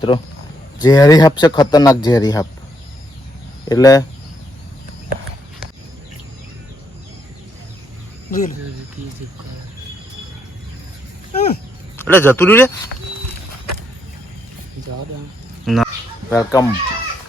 મિત્રો, ઝેરી હાપ છે, ખતરનાક ઝેરી હાપ. એટલે એટલે જતું રહ્યું welcome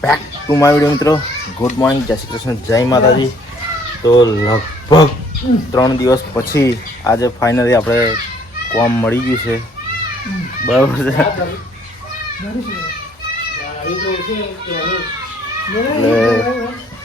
back to my video મિત્રો. ગુડ મોર્નિંગ જય શ્રી કૃષ્ણ, જય માતાજી. તો લગભગ ત્રણ દિવસ પછી આજે ફાઇનલી આપણે કોમ મળી ગયું છે. બરાબર છે? એટલે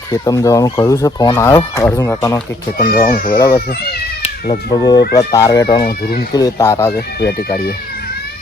ખેતમ જવાનું કહ્યું છે, ફોન આવ્યો અર્જુન કાકાનો કે ખેતમ જવાનું છે, બરાબર છે. લગભગ પેલા તાર વેટવાનું અધૂરું મૂકેલું એ તાર આજે વેટી કાઢીએ.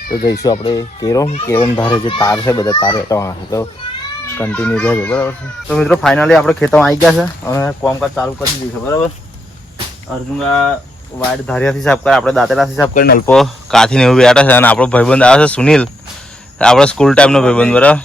તો જઈશું આપણે કેરોમ કેરોમ ધારે જે તાર છે, બધા તાર વેટવાના છે. તો કન્ટિન્યુ રહેજો, બરાબર છે. તો મિત્રો ફાઇનલી આપણે ખેતમ આવી ગયા છે અને કોમકાજ ચાલુ કરી દીધું છે, બરાબર? અર્જુનગા વાઇડ ધારિયાથી સાફ કરે, આપણે દાંતેલાથી સાફ કરીને અલ્પો કાથીને એવું બેઠા છે અને આપણો ભાઈબંધ આવે છે, સુનિલ. આપણો સ્કૂલ ટાઈમનો ભાઈબંધ બરાબર?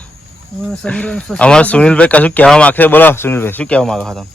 અમારા સુનિલભાઈ કશું કહેવા માંગશે? બોલો સુનિલભાઈ શું કહેવા માંગો તમે?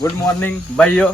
ગુડ મોર્નિંગ ભાઈઓ.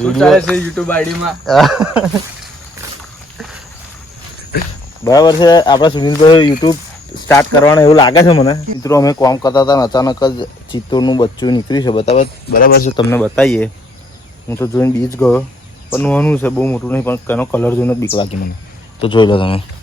શું ચાલે છે યુટ્યુબ આઈડીમાં બરાબર છે આપણા સુનિલભાઈ યુટ્યુબ સ્ટાર્ટ કરવાનું એવું લાગે છે મને. મિત્રો અમે કોમ કરતા હતા અચાનક જ ચિત્તોરનું બચ્ચું નીકળ્યું છે બતાવે. બરાબર છે તમને બતાવીએ. હું તો જોઈને બીજ ગયો. પણ નાનું છે બહુ મોટું નહીં પણ એનો કલર જોઈને બીક લાગી મને. તો જોઈ લો તમે.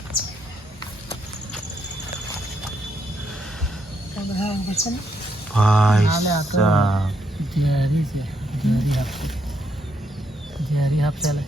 ભાઈ સાહેબ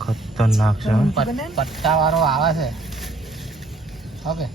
ખતરનાક છે પટ્ટા વાળો આવે છે. ઓકે.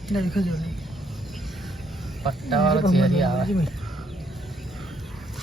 પટ્ટા વાળો ઝેરી આવે.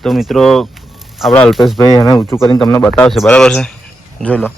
તો મિત્રો આપણા અલ્પેશભાઈ એને ઊંચું કરીને તમને બતાવશે બરાબર છે? જોઈ લો.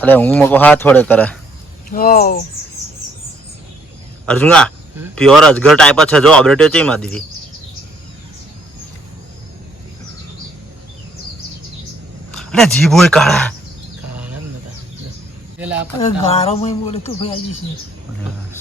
અરે હું મકો હાથ વડે કરે. અર્જુના પ્યોર અજગર ટાઈપ જ છે જો અબરેટે ચઈ માં દીધી? અરે જીભ હોય કાળા.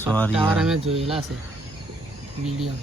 સોરી પટ્ટા મેં જોયેલા છે. વીડિયો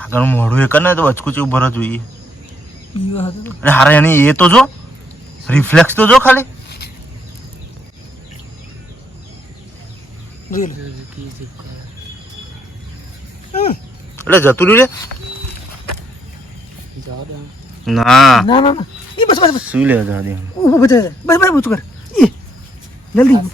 આગળ મોઢું એક જ ને તો બચકું ચેવું જ જોઈએ. અરે હારે એની એ તો જો રિફ્લેક્સ તો જો ખાલી. એટલે જતું રહ્યું લે. ના. લે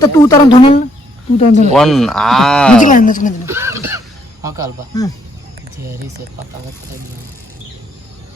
તું? તારા તું તારા પણ આ. હા કાલબા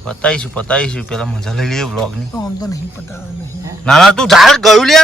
વત્તા પતાઈશું પતાઈશું. પેલા મજા લઈ લઈએ vlog ની તો આમ તો નહીં પતા નહીં. ના ના તું ઝાડ ગયું લે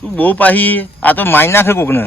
તું બહુ પાહી આ તો મારી નાખે કોક ને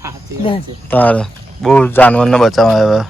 તારે બહુ જાનવર ને બચાવવા આવ્યા.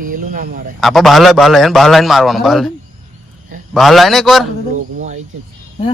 પેલું ના મારે. આપા બહાર લાય એને લાઈને મારવાનું બહાર લાય. બહાર ને એક વાર. રોગમાં આવી છે હે?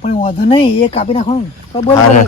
પણ વાંધો નહીં એ કાપી નાખવાનું. તો બોલ હા, બોલ.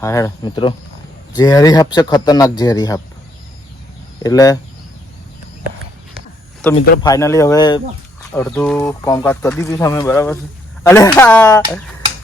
હા. હેડ મિત્રો. ઝેરી હાપ છે ખતરનાક ઝેરી હાપ. એટલે તો મિત્રો ફાઇનલી હવે અડધું કામકાજ કરી દીધું છે અમે બરાબર છે. અલે હા.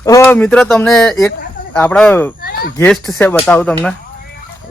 ઓ મિત્રો તમને એક આપણા ગેસ્ટ છે બતાવું તમને.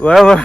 બરાબર.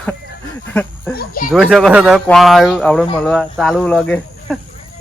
જોઈ શકો છો તમે કોણ આવ્યું? આપણે મળવા. ચાલુ લાગે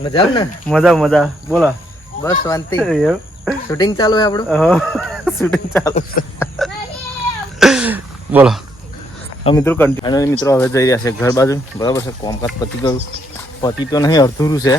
મજા ને? મજા મજા. બોલો. બસ શાંતિ. શૂટિંગ ચાલુ છે આપણું? શૂટિંગ ચાલુ. બોલો. મિત્રો કન્ટિન્યુ મિત્રો હવે જઈ રહ્યા છે ઘર બાજુ. બરાબર છે કોમકાજ પતી ગયું. પતિ તો નહીં અડધુરું છે.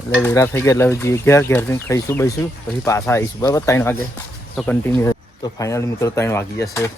એટલે વેરા થઈ ગયા એટલે હવે જઈએ ઘેર. ઘેર જઈને ખાઈશું બઈશું પછી પાછા આવીશું. બરાબર ત્રણ વાગે. તો કન્ટિન્યુ તો ફાઇનલ મિત્રો ત્રણ વાગી જશે.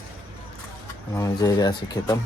અને જઈ રહ્યા છીએ ખેતમ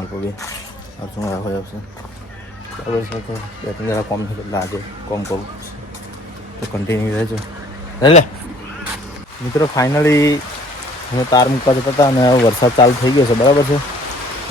અર્જુન રાખો આવશે. બરાબર છે તો બે ત્રણ જરા કોમ છે, એટલે આજે કોમ કરું. તો કન્ટિન્યુ રહેજો. એટલે મિત્રો ફાઇનલી અમે તાર મૂકવા જતા હતા અને વરસાદ ચાલુ થઈ ગયો છે, બરાબર છે?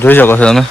જોઈ શકો છો તમે.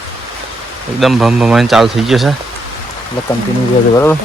એકદમ ભમ ભમાઈને ચાલુ થઈ ગયો છે. એટલે કન્ટિન્યુ રહેજો, બરાબર?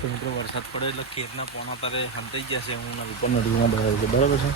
તો મિત્રો, વરસાદ પડે એટલે ખેતના પોણા તારે હંતાઈ ગયા છે, હું ઉપર નદીમાં બરાબર છે બરાબર છે?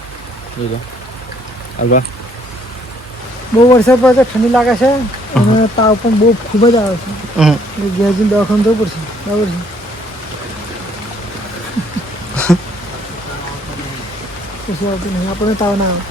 જોઈ બહુ વરસાદ પડે તો ઠંડી લાગે છે અને તાવ પણ બહુ ખૂબ જ આવે છે. એટલે ઘેર જઈને દવાખાને જવું પડશે. બરાબર છે. પછી આવતું નહીં. આપણને તાવ ના આવે.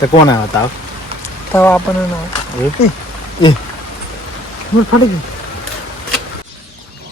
તો કોણ આવે તાવ? તાવ આપણને ના આવે. એ? ફાટી ગયું.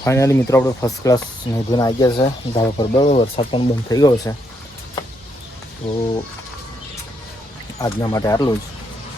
ફાઇનલી મિત્રો આપણે ફર્સ્ટ ક્લાસ નોંધવાના આવી ગયા છે. ધારો પર બરાબર વરસાદ પણ બંધ થઈ ગયો છે. તો આજના માટે આટલું જ.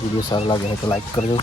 વીડિયો સારો લાગે તો લાઈક કરજો.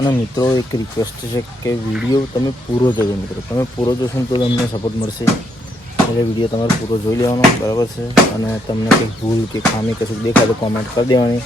અને મિત્રો, એક રિક્વેસ્ટ છે કે વીડિયો તમે પૂરો જોજો મિત્રો. તમે પૂરો જોશો તો તમને સપોર્ટ મળશે. એટલે વીડિયો તમારે પૂરો જોઈ લેવાનો, બરાબર છે? અને તમને કંઈક ભૂલ કે ખામી કશું દેખાય તો કોમેન્ટ કરી દેવાની.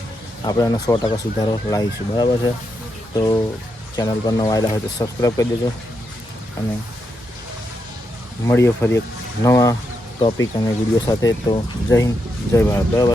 આપણે એને સો ટકા સુધારો લાવીશું, બરાબર છે? તો ચેનલ પર નવા આવ્યા હોય તો સબસ્ક્રાઈબ કરી દેજો. અને મળીએ ફરી એક નવા ટોપિક અને વીડિયો સાથે. તો જય હિન્દ, જય ભારત, બરાબર?